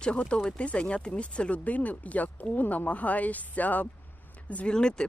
Чи готовий ти зайняти місце людини, яку намагаєшся звільнити?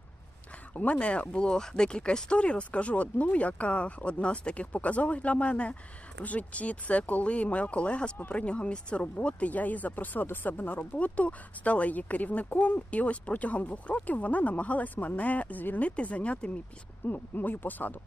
У мене було декілька історій. Розкажу одну, яка одна з таких показових для мене в житті. Це коли моя колега з попереднього місця роботи, я її запросила до себе на роботу, стала її керівником, і ось протягом двох років вона намагалась мене звільнити, зайняти мій ну, мою посаду.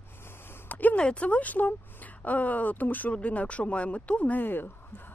І в неї це вийшло, е, тому що людина, якщо має мету, в неї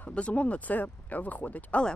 безумовно це виходить. Але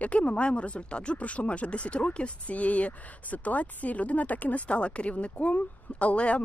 який ми маємо результат? Вже пройшло майже 10 років з цієї ситуації. Людина так і не стала керівником, але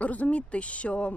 розуміти, що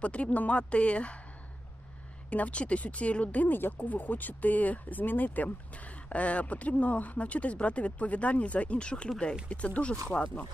потрібно мати і навчитись у цієї людини, яку ви хочете змінити. Е, Потрібно навчитись брати відповідальність за інших людей, і це дуже складно.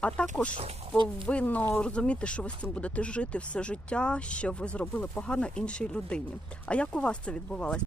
А також повинно розуміти, що ви з цим будете жити все життя, що ви зробили погано іншій людині. А як у вас це відбувалося?